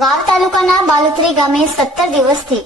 વાવ તાલુકાના બાલુત્રી ગામે સત્તર દિવસથી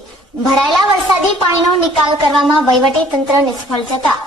ભરાયેલા વરસાદી પાણીનો નિકાલ કરવામાં વહીવટી તંત્ર નિષ્ફળ જતા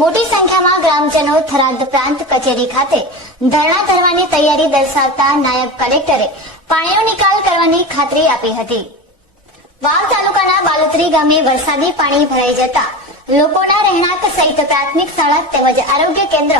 મોટી સંખ્યામાં ગ્રામજનો થરાદ પ્રાંત કચેરી ખાતે ધરણા ધરવાની તૈયારી દર્શાવતા નાયબ કલેક્ટરે પાણીનો નિકાલ કરવાની ખાતરી આપી હતી. વાવ તાલુકાના બાલુત્રી ગામે વરસાદી પાણી ભરાઈ જતા લોકોના રહેણાંક સહિત પ્રાથમિક શાળા તેમજ આરોગ્ય કેન્દ્ર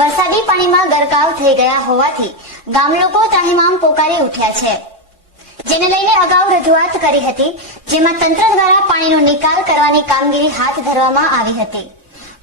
વરસાદી પાણીમાં ગરકાવ થઈ ગયા હોવાથી ગામ લોકો ત્રાહિમામ પોકારી ઉઠ્યા છે. જેને લઈને અગાઉ રજૂઆત કરી હતી, જેમાં તંત્ર દ્વારા પાણીનો નિકાલ કરવાની કામગીરી હાથ ધરવામાં આવી હતી.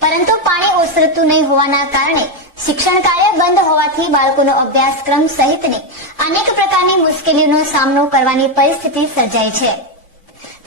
પરંતુ પાણી ઓસરતું નહીં હોવાના કારણે શિક્ષણ કાર્ય બંધ હોવાથી બાળકોનો અભ્યાસક્રમ સહિતની અનેક પ્રકારની મુશ્કેલીઓનો સામનો કરવાની પરિસ્થિતિ સર્જાઈ છે.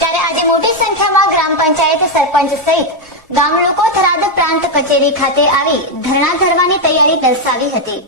ત્યારે આજે મોટી સંખ્યામાં ગ્રામ પંચાયત સરપંચ સહિત ગામ લોકો થરાદ પ્રાંત કચેરી ખાતે આવી ધરણા ધરવાની તૈયારી દર્શાવી હતી.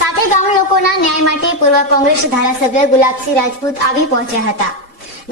સાથે ગામ લોકોના ન્યાય માટે પૂર્વ કોંગ્રેસ ધારાસભ્ય ગુલાબસિંહ રાજપૂત આવી પહોંચ્યા હતા,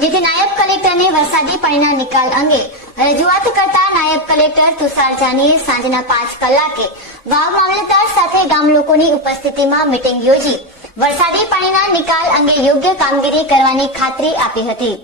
જેથી નાયબ કલેક્ટરને વરસાદી પાણીના નિકાલ અંગે રજૂઆત કરતા નાયબ કલેક્ટર તુષાર જાનીએ સાંજના પાંચ કલાકે વાવ મામલતદાર સાથે ગામ લોકોની ઉપસ્થિતિમાં મિટિંગ યોજી વરસાદી પાણીના નિકાલ અંગે યોગ્ય કામગીરી કરવાની ખાતરી આપી હતી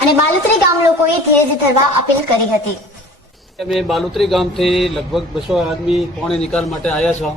અને બાલુત્રી ગામ લોકોએ ધીરજ ધરવા અપીલ કરી હતી. અમે બાલુત્રી ગામથી લગભગ બસો આદમી પાણી નિકાલ માટે આવ્યા છો.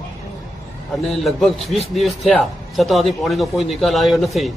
અને લગભગ વીસ દિવસ થયા છતાં હજી પાણીનો કોઈ નિકાલ આવ્યો નથી.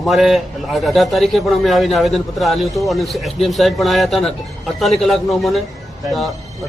અમારે અઢાર તારીખે પણ અમે આવીને આવેદનપત્ર આપ્યું હતું અને એસડીએમ સાહેબ પણ આવ્યા હતા ને અડતાલીસ કલાકનો અમને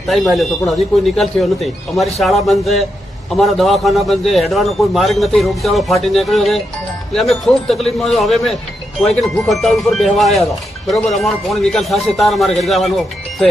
ટાઈમ આવ્યો હતો પણ હજી કોઈ નિકાલ થયો નથી. અમારી શાળા બંધ છે અમારા દવાખાના બંધ છે હેડવાનો કોઈ માર્ગ નથી રોગચાળો ફાટી નીકળ્યો છે. એટલે અમે ખૂબ તકલીફમાં. હવે અમે કોઈ કે ભૂખ હડતાલ ઉપર બેહવા આવ્યા હતા. બરોબર અમારો પાણી નિકાલ થશે તાર અમારે ઘરે જવાનો છે.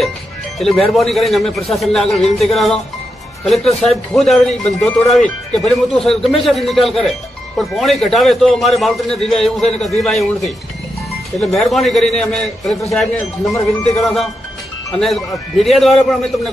એટલે મહેરબાની કરીને અમે પ્રશાસનને આગળ વિનંતી કરાવો કલેક્ટર સાહેબ ખુદ આવીને બંધો તોડાવી કે ભલે મોટું સાહેબ ગમે ત્યાંથી નિકાલ કરે, પણ પાણી ઘટાવે તો અમારે બાળકોને દીવા એવું છે કે દીવા એવું નથી એટલે મહેરબાની કરીને અમે કલેક્ટર સાહેબને નમ્ર વિનંતી કરાવતા અને મીડિયા દ્વારા પણ અમે તમને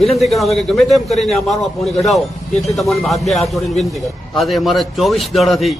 વિનંતી કરવા કે ગમે તેમ કરીને અમારો આ પાણી કઢાવો એટલી તમારે હાથ બે હાથ જોડીને વિનંતી કરો આજે અમારે ચોવીસ દાડાથી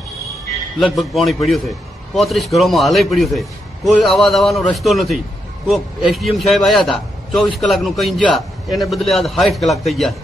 લગભગ પાણી પડ્યું છે. પોત્રીસ ઘરોમાં હાલે પડ્યું છે. કોઈ આવા જવાનો રસ્તો નથી. કોઈક એસડીએમ સાહેબ આવ્યા હતા. ચોવીસ કલાકનું કંઈ ગયા એને બદલે આજ સાઠ કલાક થઈ ગયા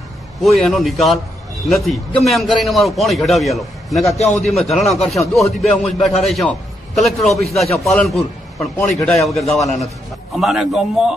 કોઈ એનો નિકાલ નથી. ગમે એમ કરીને અમારું પાણી ઘટાવી આલો. નકા ત્યાં સુધી અમે ધરણા કરશું સુધી બે હું જ બેઠા રહીશું. કલેક્ટર ઓફિસ જશું પાલનપુર, પણ પાણી ઘટાયા વગર જવાના નથી. અમારા ગામમાં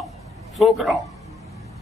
છોકરાઓ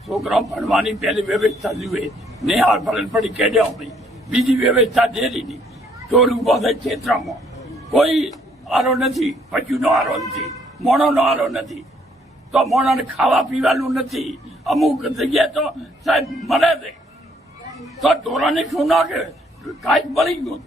છોકરાઓ ભણવાની પહેલી વ્યવસ્થા જુએ નિહાળ ભરણ પડી કેડ્યા બીજી વ્યવસ્થા ડેરીની ચોર ઊભો થાય ક્ષેત્રમાં. કોઈ આરો નથી, પશુનો આરો નથી, મોણોનો આરો નથી. તો મોણોને ખાવા પીવાનું નથી. અમુક જગ્યાએ તો સાહેબ મળે છે. તો ઢોરાને શું નાખે કાંઈક બળી ગયું.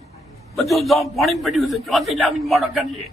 બધું તો પાણી પડ્યું છે ચોથી લાવીને મોડો કરીએ?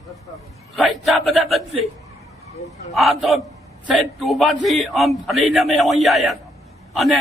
રસ્તા બધા બનશે? આ તો સાહેબ ટોબાથી આમ ફરીને અમે અહીં આવ્યા અને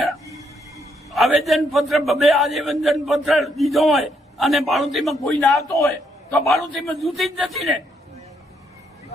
આવેદન પત્ર બબે આવેદન પત્ર દીધો હોય અને બાળુતીમાં કોઈ ના આવતો હોય, તો બાળુતીમાં જૂતી જ નથી ને.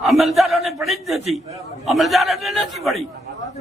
અમલદારોને પડી જ નથી. અમલદારોને નથી પડી.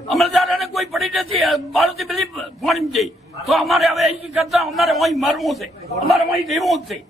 અમલદારોને કોઈ પડી નથી. બાળુતી બધી ફોન જઈ તો અમારે હવે એ કરતા અમારે અહીં મરવું છે. અમારે અહીં રહેવું જ છે.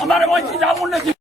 અમારે અહીંથી જવું નથી.